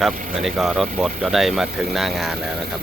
ครับอันนี้ก็รถบดก็ได้มาถึงหน้างานแล้วนะครับ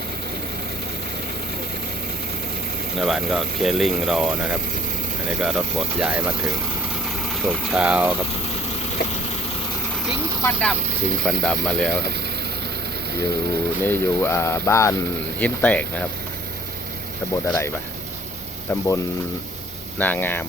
นายหวานก็เคลียร์ลิงรอนะครับ อันนี้ก็รถบดย้ายมาถึงช่วงเช้าครับสิงควันดซิงฟันดำมาแล้วครับ อยู่นี่อยู่อ่าบ้านหินแตกนะครับตำบลอะไรปะตำบลนางาม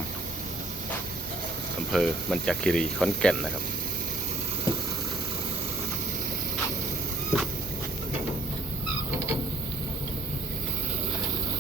อำเภอมันจาคิรีขอนแก่นนะครับ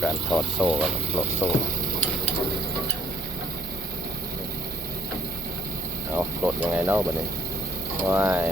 การถอดโซ่ครับปลดโซ่ เอาปลดยังไงเนาะบัดนี้ว้าย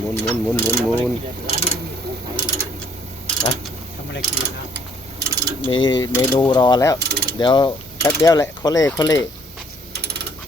หมุนหมุนหมุนหมุนหมุนหมุน ฮะ ทำอะไรกินครับ มีเมนูรอแล้ว เดี๋ยวแป๊บเดียวแหละโคเล่โคเล่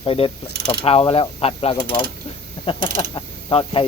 ไปเด็ดกะเพรามาแล้ว ผัดปลากระป๋องทอดไข่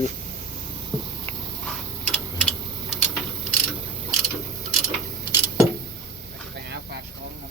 ไปหาปลากของครับ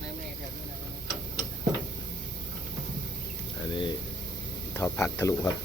แม่แม่แถวนี้นะอันนี้ทอดผักทะลุครับ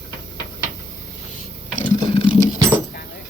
กลางเลย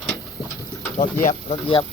รถเหยียบ รถเหยียบ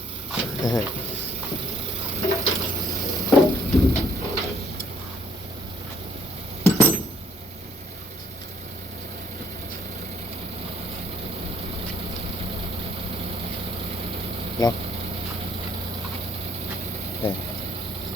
เนาะนี่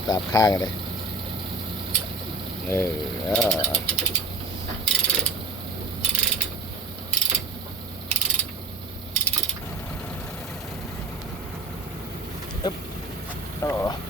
ดาบข้างเลยเออเออ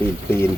ปีนปีน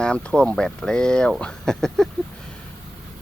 น้ำท่วมแบดแล้ว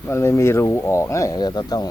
มันไม่มีรูออกเดี๋ยวต้อง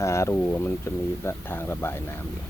หารูมันจะมีทางระบายน้ำอยู่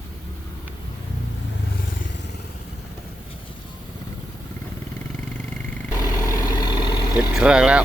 ติดเครื่องแล้ว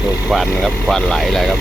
สูบ ควันครับควันไหลเลยครับ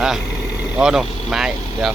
อะโอ้โนไม้เดี๋ยว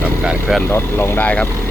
ทำการเคลื่อนรถลงได้ครับ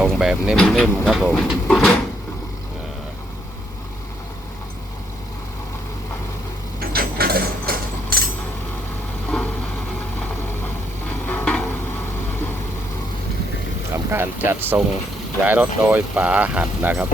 ลงแบบนิ่มๆครับผมทำการจัดทรงย้ายรถโดยป๋าหัดนะครับ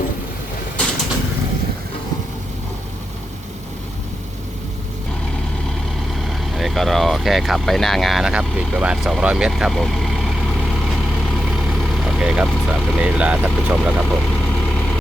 อันนี้ก็รอแค่ขับไปหน้างานนะครับอีกประมาณ 200 เมตรครับผม เคครับสำหรับวันนี้ลาท่านผู้ชมแล้วครับผม